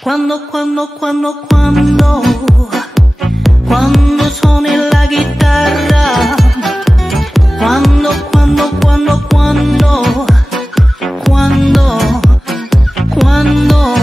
Quando, quando, quando, quando, quando suoni la chitarra. Quando, quando, quando, quando, quando, quando,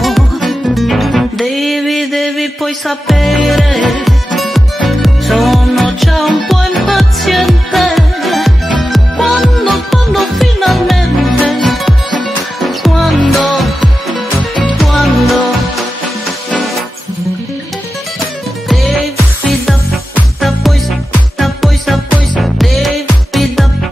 devi, devi poi sapere,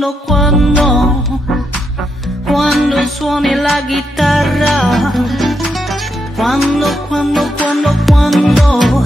quando, quando, quando, suoni la chitarra. Quando, quando, quando, quando,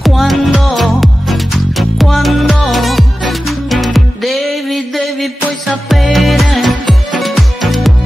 quando, quando, devi, devi poi sapere,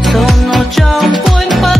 sono già un po' impaziente.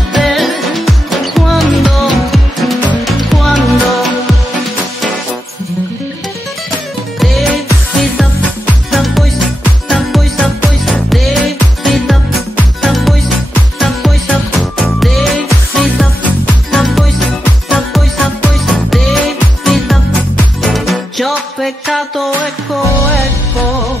Ci ho peccato, ecco, ecco,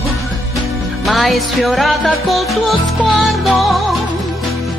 ma hai sfiorata col tuo sguardo.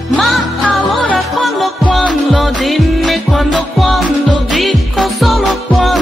Ma allora quando, quando, dimmi quando, quando, dico solo quando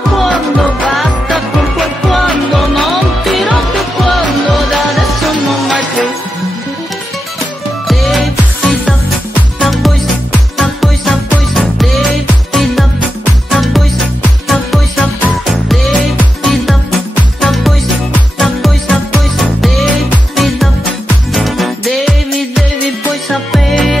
Pues ti puoi sapere,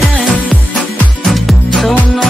sono